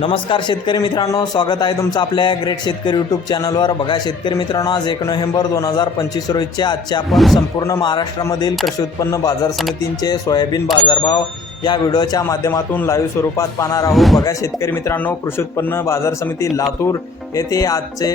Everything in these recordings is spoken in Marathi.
नमस्कार शेतकरी मित्रांनो स्वागत आहे तुमचं आपल्या ग्रेट शेतकरी यूट्यूब चॅनलवर बघा शेतकरी मित्रांनो आज एक नोव्हेंबर दोन हजार पंचवीस रोजचे आजचे आपण संपूर्ण महाराष्ट्रामधील कृषी उत्पन्न बाजार समितींचे सोयाबीन बाजारभाव या व्हिडिओच्या माध्यमातून लाईव्ह स्वरूपात पाहणार आहोत. बघा शेतकरी मित्रांनो कृषी उत्पन्न बाजार समिती लातूर येथे आजचे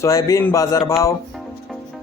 सोयाबीन बाजारभाव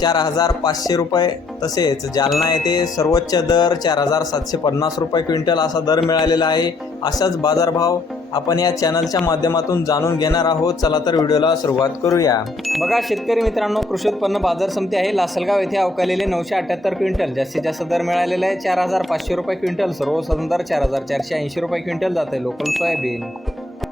चार हजार पाचशे रुपये तसेच जालना येथे सर्वोच्च दर चार हजार सातशे पन्नास रुपये क्विंटल असा दर मिळालेला आहे. असाच बाजारभाव आपण या चॅनलच्या माध्यमातून जाणून घेणार आहोत. चला तर व्हिडिओला सुरुवात करूया. बघा शेतकरी मित्रांनो कृषी उत्पन्न बाजार समिती आहे लासलगाव येथे अवकालेले नऊशे अठ्याहत्तर क्विंटल जास्तीत जास्त दर मिळालेला आहे चार हजार पाचशे रुपये क्विंटल सर्वसाधारण दर चार हजार चारशे ऐंशी रुपये क्विंटल जाते लोकल सोयाबीन.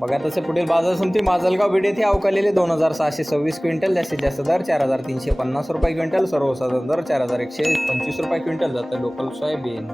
बघा तसे पुढील बाजार समिती माजलगाव बीड येथे अवकालेले दोन हजार सहाशे सव्वीस क्विंटल जास्तीत जास्त दर चार हजार तीनशे पन्नास रुपये क्विंटल सर्वसाधारण दर चार हजार एकशे पंचवीस रुपये क्विंटल जातं लोकल सोयाबीन.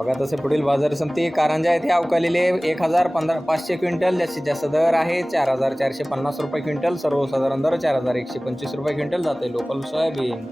बघा तसे पुढील बाजार समिती कारंजा येथे अवकालेले एक हजार पंधरा पाचशे क्विंटल जास्तीत जास्त दर आहे. चार हजार चारशे पन्नास रुपये क्विंटल सर्वसाधारण दर चार हजार एकशे पंचवीस रुपये क्विंटल जाते लोकल सोयाबीन.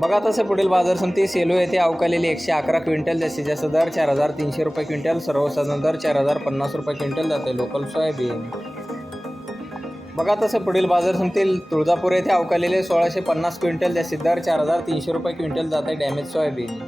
बघा तसे पुढील बाजार समिती सेलो येथे अवकालेली एकशे अकरा क्विंटल जास्तीत जास्त दर चार हजार तीनशे रुपये क्विंटल सर्वसाधारण दर चार हजार पन्नास रुपये क्विंटल जाते लोकल सोयाबीन. बघा तसे पुढील बाजार समिती तुळजापूर येथे अवकालेले सोळाशे पन्नास क्विंटल जास्तीत दर चार हजार तीनशे रुपये क्विंटल जाते डॅमेज सोयाबीन.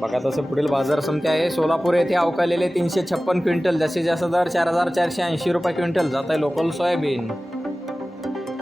बघा तसं पुढील बाजार समिती आहे. सोलापूर येथे अवकालेले तीनशे छप्पन क्विंटल जास्तीत जास्त दर चार हजार चारशे ऐंशी रुपये क्विंटल जात आहे लोकल सोयाबीन.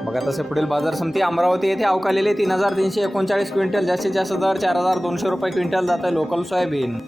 बघा तसे पुढील बाजार समिती अमरावती येथे अवकालेले तीन हजार तीनशे एकोणचाळीस क्विंटल जास्तीत जास्त दर चार हजार दोनशे रुपये क्विंटल जात आहे लोकल सोयाबीन.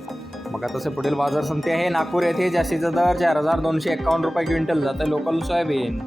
बघा तसे पुढील बाजार समिती आहे. नागपूर येथे जास्तीचा दर चार हजार दोनशे एकावन्न रुपये क्विंटल जात आहे लोकल सोयाबीन.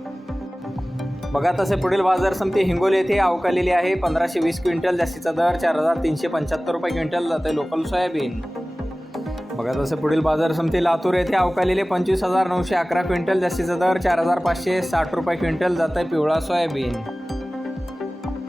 बघा तसे पुढील बाजार समिती हिंगोली येथे अवकालेली आहे. पंधराशे वीस क्विंटल जास्तीचा दर चार हजार तीनशे पंच्याहत्तर रुपये क्विंटल जाते लोकल सोयाबीन. बघा तसे पुढील बाजार समिती लातूर येथे अवकालेले पंचवीस हजार नऊशे अकरा क्विंटल जास्तीचा दर चार हजार पाचशे साठ रुपये क्विंटल जाते आहे पिवळा सोयाबीन.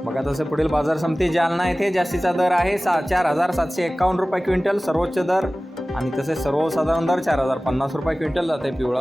बघा तसे पुढील बाजार समिती जालना येथे जास्तीचा दर आहे सा चार हजार सातशे एकावन्न रुपये क्विंटल सर्वोच्च दर आणि तसेच सर्वसाधारण दर चार हजार पन्नास रुपये क्विंटल जाते पिवळा